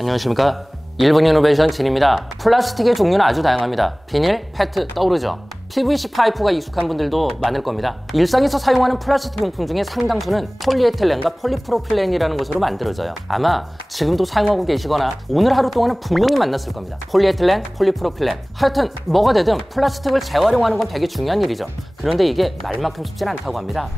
안녕하십니까. 1분 이노베이션 진입니다. 플라스틱의 종류는 아주 다양합니다. 비닐, 페트 떠오르죠. PVC 파이프가 익숙한 분들도 많을 겁니다. 일상에서 사용하는 플라스틱 용품 중에 상당수는 폴리에틸렌과 폴리프로필렌이라는 것으로 만들어져요. 아마 지금도 사용하고 계시거나 오늘 하루 동안은 분명히 만났을 겁니다. 폴리에틸렌, 폴리프로필렌. 하여튼 뭐가 되든 플라스틱을 재활용하는 건 되게 중요한 일이죠. 그런데 이게 말만큼 쉽진 않다고 합니다.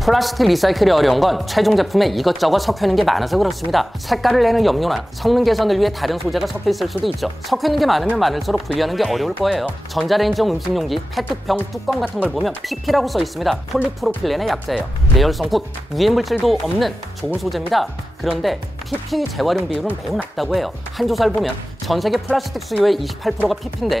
플라스틱 recycle이 어려운 건 최종 제품에 이것저것 섞여 있는 게 많아서 그렇습니다. 색깔을 내는 염료나 성능 개선을 위해 다른 소재가 섞여 있을 수도 있죠. 섞여 있는 게 많으면 많을수록 분리하는 게 어려울 거예요. 전자레인지용 음식 용기, 페트 병 뚜껑 같은 걸 보면 PP라고 써 있습니다. 폴리프로필렌의 약자예요. 내열성 good, 유해 물질도 없는 좋은 소재입니다. 그런데 PP 재활용 비율은 매우 낮다고 해요. 한 조사를 보면 전 세계 플라스틱 수요의 28%가 PP인데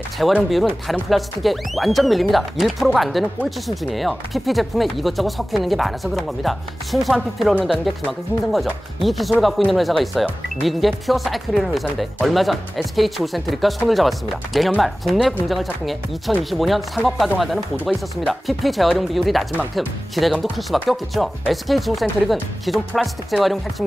재활용 비율은 다른 플라스틱에 완전 밀립니다. 1%가 안 되는 꼴찌 수준이에요. PP 제품에 이것저것 섞여 있는 게 많아서 그런 겁니다. 순수한 PP를 얻는다는 게 그만큼 힘든 거죠. 이 기술을 갖고 있는 회사가 있어요. 미국의 퓨어 사이클이라는 회사인데 얼마 전 SK 지오센트릭과 손을 잡았습니다. 내년 말 국내 공장을 착공해 2025년 상업 가동하다는 보도가 있었습니다. PP 재활용 비율이 낮은 만큼 기대감도 클 수밖에 없겠죠. SK 지오센트릭은 기존 플라스틱 재활용 핵심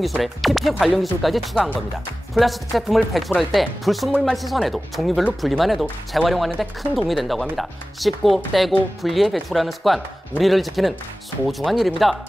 기술에 PP 관련 기술까지 추가한 겁니다. 플라스틱 제품을 배출할 때 불순물만 씻어내도 종류별로 분리만 해도 재활용하는 데 큰 도움이 된다고 합니다. 씻고 떼고 분리해 배출하는 습관 우리를 지키는 소중한 일입니다.